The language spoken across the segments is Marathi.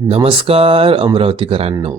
नमस्कार अमरावतीकरांनो.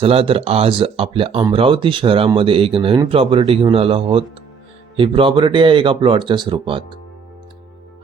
चला तर आज आपल्या अमरावती शहरामध्ये एक नवीन प्रॉपर्टी घेऊन आलो आहोत. ही प्रॉपर्टी आहे एका प्लॉटच्या स्वरूपात.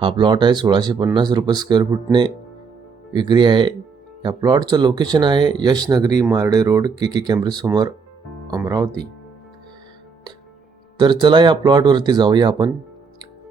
हा प्लॉट आहे सोळाशे पन्नास रुपये स्क्वेअर फूटने विक्री आहे. या प्लॉटचं लोकेशन आहे यशनगरी मार्डे रोड के के कॅम्ब्रिज समोर अमरावती. तर चला या प्लॉटवरती जाऊया आपण.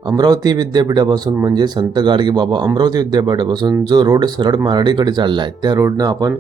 अमरावती विद्यापीठापासून म्हणजे संत गाडगे बाबा अमरावती विद्यापीठापासून जो रोड सरळ मारडीकडे चालला आहे त्या रोडनं आपण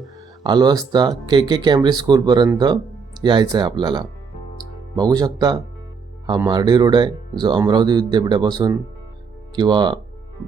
आलो असता के के कॅम्ब्रिज स्कूलपर्यंत यायचं आहे आपल्याला. बघू शकता हा मारडी रोड आहे जो अमरावती विद्यापीठापासून किंवा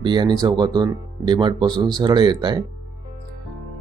बियाणी चौकातून डीमार्टपासून सरळ येत आहे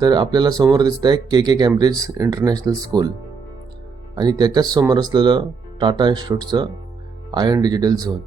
तर आपल्याला समोर दिसत आहे K K Cambridge International School. आणि त्याच्याच समोर असलेलं टाटा इन्स्टिट्यूटचं आयन डिजिटल झोन.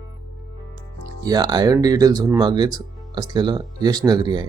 या आयन डिजिटल झोन मागेच असलेलं यशनगरी आहे.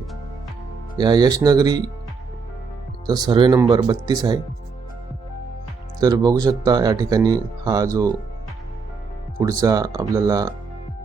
या यशनगरीचा सर्वे नंबर बत्तीस आहे. तर बघू शकता या ठिकाणी हा जो पुढचा आपल्याला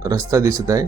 रस्ता दिसत आहे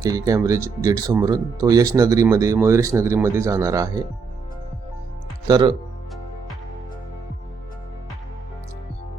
के के कॅम्ब्रिज गेट समोरून तो यशनगरीमध्ये मयुरेश नगरीमध्ये जाणारा आहे. तर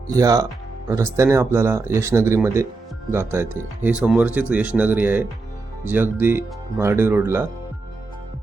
या रस्त्याने आपल्याला यशनगरीमध्ये जाता येते हे समोरचीच यशनगरी आहे जी अगदी मार्डी रोडला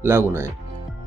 लागून आहे.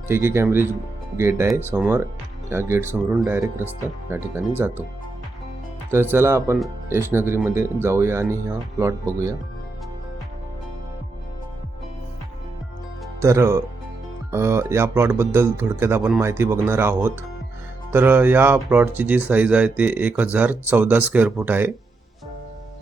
के के कॅम्ब्रिज गेट आहे समोर या गेट समोरून डायरेक्ट रस्ता या ठिकाणी जातो. तर चला आपण यशनगरीमध्ये जाऊया आणि हा प्लॉट बघूया. तर या प्लॉटबद्दल थोडक्यात आपण माहिती बघणार आहोत. तर या प्लॉटची जी साईज आहे ते एक हजार चौदा स्क्वेअर फूट आहे.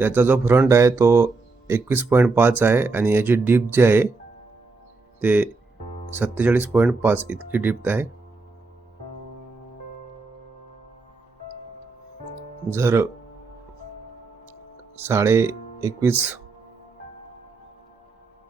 याचा जो फ्रंट आहे तो एकवीस पॉईंट पाच आहे आणि याची डीप जी आहे ते सत्तेचाळीस पॉईंट पाच इतकी डीप आहे. जर साडे एकवीस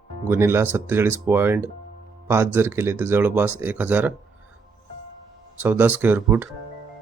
गुन्हेला सत्तेचाळीस पॉईंट पाच जर केले तर जवळपास एक हजार चौदा स्क्वेअर फूट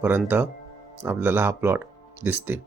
पर्यंत आपल्याला हा प्लॉट दिसते.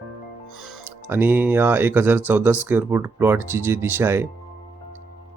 आणि या एक हजार चौदा स्क्वेअर फूट प्लॉटची जी दिशा आहे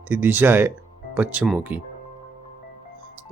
ती दिशा आहे पश्चिममुखी.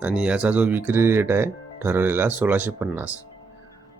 आणि याचा जो विक्री रेट आहे ठरवलेला सोळाशे पन्नास.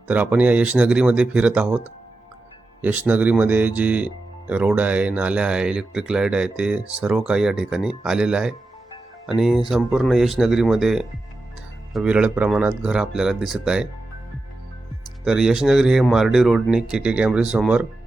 तर आपण या यशनगरीमध्ये फिरत आहोत. यशनगरीमध्ये जी रोड आहे नाल्या आहे इलेक्ट्रिक लाइट आहे ते सर्व काही या ठिकाणी आलेलं आहे. आणि संपूर्ण यशनगरीमध्ये विरळ प्रमाणात घर आपल्याला दिसत आहे. तर यशनगरी हे मार्डी रोडने के के कॅमरेसमोर समोर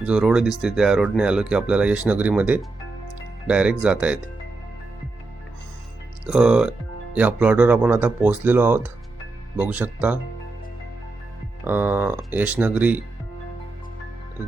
जो रोड दिसते त्या रोडने आलो की आपल्याला यशनगरीमध्ये डायरेक्ट जाता येते. या प्लॉटवर आपण आता पोहोचलेलो आहोत. बघू शकता यशनगरी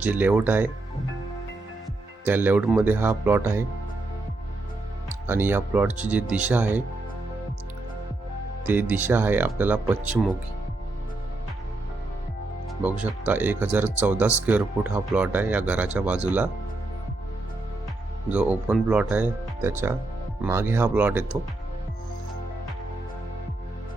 जे लेआउट आहे त्या लेआउटमध्ये हा प्लॉट आहे. आणि या प्लॉटची जी दिशा आहे ते दिशा आहे आपल्याला पश्चिममुखी. बघू शकता एक हजार चौदा स्क्वेअर फूट हा प्लॉट आहे या घराच्या बाजूला. जो ओपन प्लॉट आहे त्याच्यामागे हा प्लॉट येतो.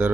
तर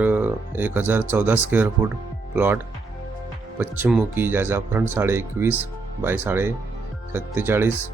एक हजार चौदा स्क्वेअर फूट प्लॉट पश्चिममुखी ज्याचा फ्रंट साडे एकवीस बाय साडे सत्तेचाळीस.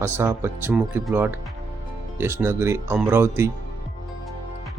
असा पश्चिममुखी plot Yashnagari Amravati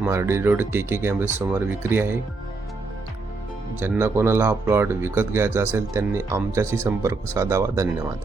Mardi road K K Cambridge समोर विक्री आहे. ज्यांना कोणाला हा प्लॉट विकत घ्यायचा असेल त्यांनी आमच्याशी संपर्क साधावा. धन्यवाद.